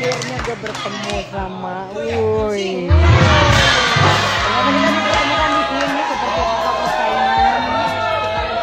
akhirnya gue bertemu sama. Ternyata kita dipertemukan di sini seperti apa persaingan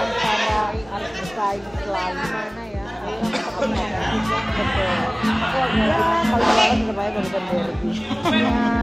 antara bersaing selalu mana ya. Betul. Ya, paling banget tetap aja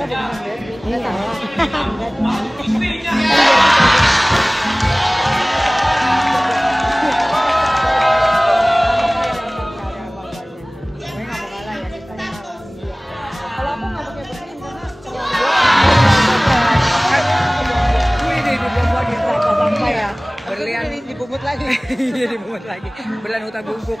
Berlian dibungkut lagi. Iya dibuat lagi. Berlian hutan bungkuk.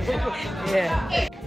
Iya.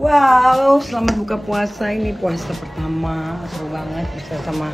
Wow, selamat buka puasa ini puasa pertama seru banget bisa sama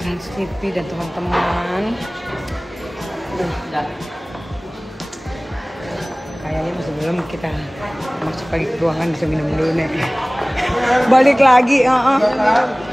Trans TV dan teman-teman. Aduh, kayaknya sebelum kita masuk lagi ke ruangan bisa minum dulu nih. Balik lagi, uh -uh.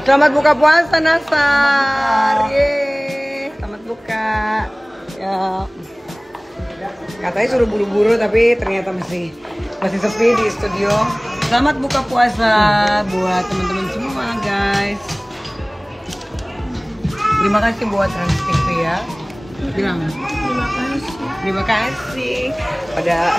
Selamat buka puasa Nasar. Yeay, selamat buka. Ya. Katanya suruh buru-buru tapi ternyata masih masih sepi di studio. Selamat buka puasa buat teman-teman semua, guys. Terima kasih buat Trans TV ya. Bilang. Terima kasih. Terima kasih. Pada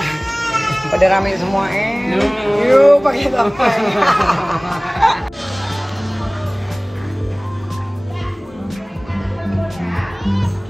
pada rame semua eh. Yuk, pakai apa?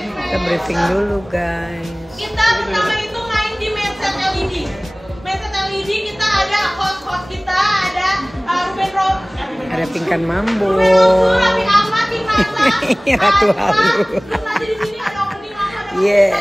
Kita briefing dulu, guys. Kita pertama itu main di mindset LED. Mindset LED kita ada host-host kita, ada uh, Ruben Rob, Ada Pingkan Mambo. Ruben Rob, Raffi Ahmad, Tim Nasa, Ratu. Halu. Di sini ada opening mama Yes.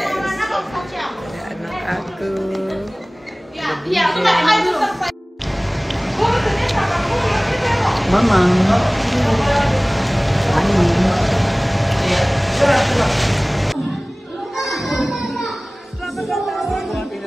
Ada anak aku. Ya, iya, itu kan itu surprise.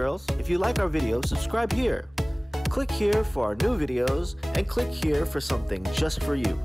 girls, if you like our video, subscribe here. Click here for our new videos and click here for something just for you.